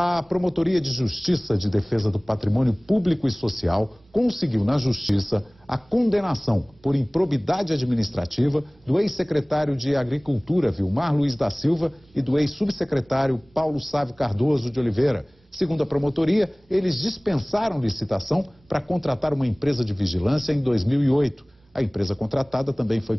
A Promotoria de Justiça de Defesa do Patrimônio Público e Social conseguiu na Justiça a condenação por improbidade administrativa do ex-secretário de Agricultura, Vilmar Luiz da Silva, e do ex-subsecretário Paulo Sávio Cardoso de Oliveira. Segundo a promotoria, eles dispensaram licitação para contratar uma empresa de vigilância em 2008. A empresa contratada também foi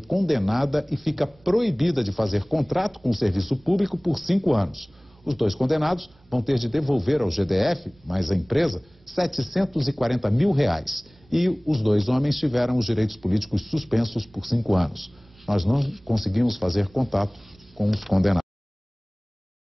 condenada e fica proibida de fazer contrato com o serviço público por cinco anos. Os dois condenados vão ter de devolver ao GDF, mais a empresa, 740 mil reais. E os dois homens tiveram os direitos políticos suspensos por cinco anos. Nós não conseguimos fazer contato com os condenados.